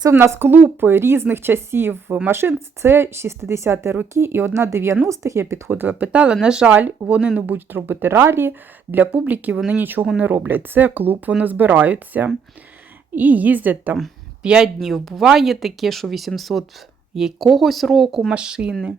Це в нас клуб різних часів машин. Це 60-ті роки і одна 90-х. Я підходила, питала. На жаль, вони не будуть робити ралі. Для публіки вони нічого не роблять. Це клуб, вони збираються і їздять там 5 днів. Буває таке, що 800 якогось року машини.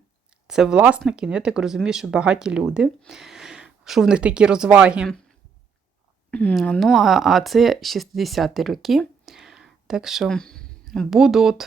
Це власники, ну, я так розумію, що багаті люди, що в них такі розваги. Ну, а, а це 60-ті роки. Так що буду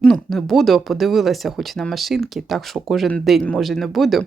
ну, не буду, подивилася хоч на машинки, так що кожен день, може, не буду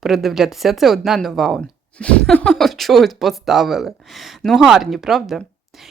передивлятися. Це одна нова. он. Чогось поставили. Ну, гарні, правда?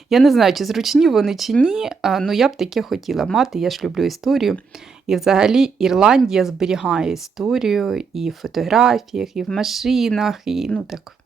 Я не знаю, чи зручні вони, чи ні, а, ну я б таке хотіла мати, я ж люблю історію. І взагалі Ірландія зберігає історію і в фотографіях, і в машинах, і ну так.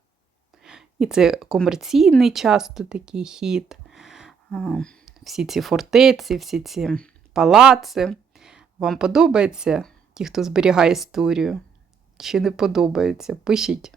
І це комерційний часто такий хід. Всі ці фортеці, всі ці палаци. Вам подобається ті, хто зберігає історію? Чи не подобається? Пишіть.